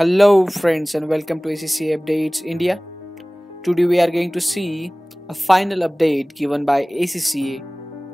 Hello friends and welcome to ACCA Updates India. Today we are going to see a final update given by ACCA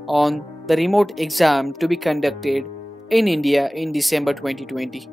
on the remote exam to be conducted in India in December 2020.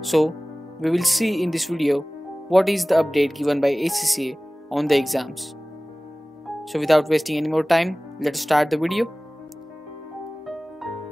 So we will see in this video what is the update given by ACCA on the exams. So without wasting any more time, let's start the video.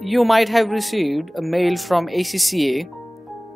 You might have received a mail from ACCA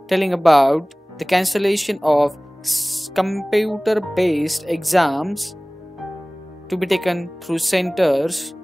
telling about the cancellation of computer based exams to be taken through centers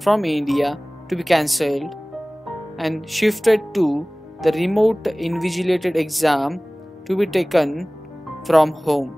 from India to be cancelled and shifted to the remote invigilated exam to be taken from home.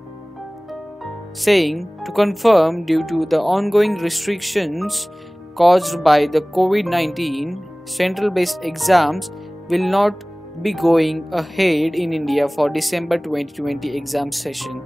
Saying to confirm due to the ongoing restrictions caused by the COVID 19, central based exams will not be going ahead in India for December 2020 exam session.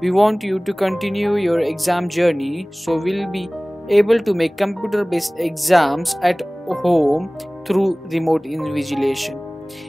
We want you to continue your exam journey so we'll be able to make computer based exams at home through remote invigilation.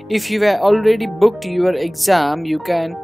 If you have already booked your exam, you can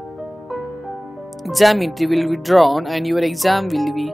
exam entry will be drawn and your exam will be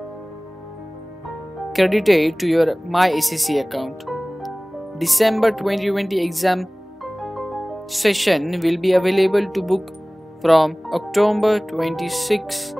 credited to your my ACCA account. December 2020 exam session will be available to book from October 26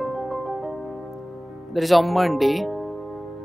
that is on Monday.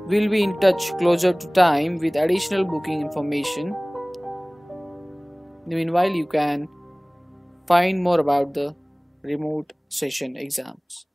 We'll be in touch closer to time with additional booking information. Meanwhile you can find more about the remote session exams.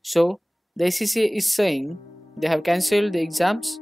So the ACCA is saying they have cancelled the exams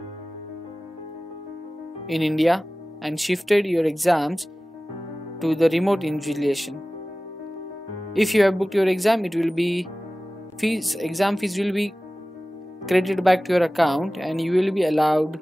in India and shifted your exams to the remote invigilation. If you have booked your exam, it will be fees exam fees will be credited back to your account and you will be allowed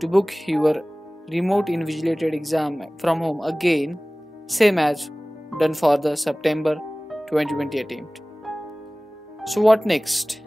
to book your remote invigilated exam from home again same as done for the September 2020 attempt. So what next?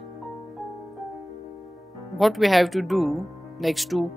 What we have to do next to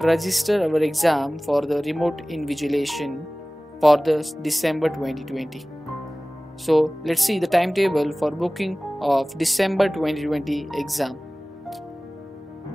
register our exam for the remote invigilation for the December 2020. So let's see the timetable for booking of December 2020 exam.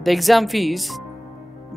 The exam fees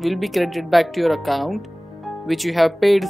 will be credited back to your account which you have paid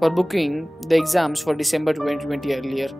for booking the exams for December 2020 earlier.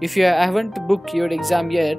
If you haven't booked your exam yet,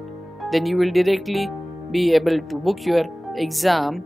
then you will directly be able to book your exam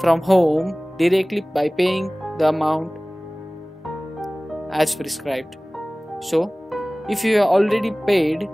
from home directly by paying the amount as prescribed. So, if you have already paid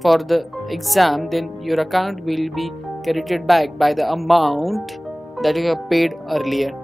for the exam, then your account will be credited back by the amount that you have paid earlier.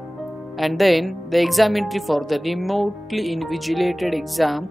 And then the exam entry for the remotely invigilated exam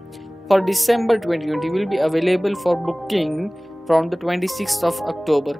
for December 2020 will be available for booking from the 26th of October.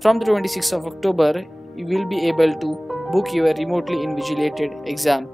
From the 26th of October, you will be able to book your remotely invigilated exam.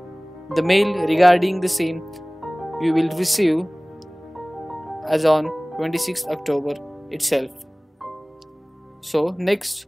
The mail regarding the same you will receive as on 26th October itself. So next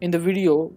in the video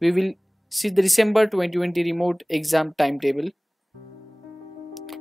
we will see the December 2020 remote exam timetable.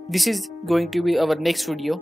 This is going to be our next video.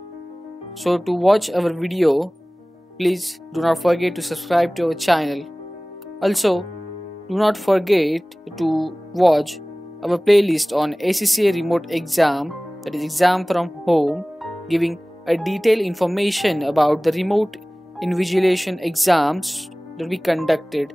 So to watch our video please do not forget to subscribe to our channel. Also do not forget to watch our playlist on ACCA remote exam that is exam from home giving a detailed information about the remote invigilation exams that we conducted.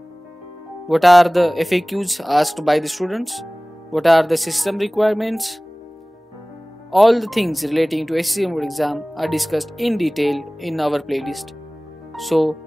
What are the FAQs asked by the students? What are the system requirements? All the things relating to SCM exam are discussed in detail in our playlist. So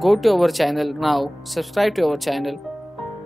go to our channel now subscribe to our channel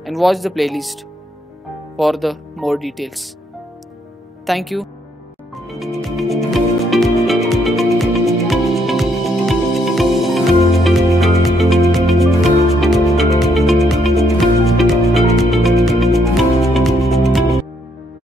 and watch the playlist for the more details Thank you.